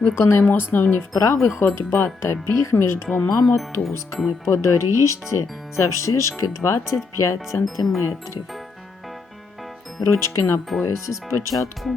Виконуємо основні вправи ходьба та біг між двома мотузками по доріжці завширшки 25 см. Ручки на поясі спочатку.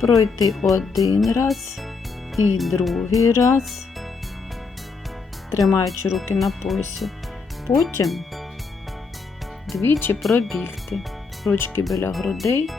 Пройти один раз і другий раз, тримаючи руки на поясі. Потім двічі пробігти. Ручки біля грудей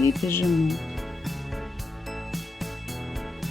і біжимо.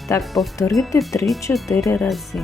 Так повторити 3-4 рази.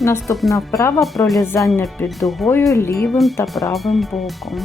Наступна вправа пролізання під дугою лівим та правим боком.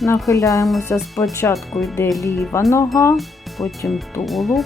Нахиляємося спочатку йде ліва нога, потім тулуб.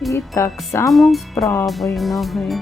І так само з правої ноги.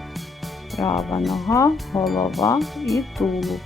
Права нога, голова і тулуб.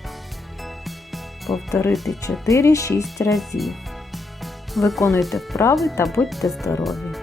Повторити 4-6 разів. Виконуйте вправи та будьте здорові!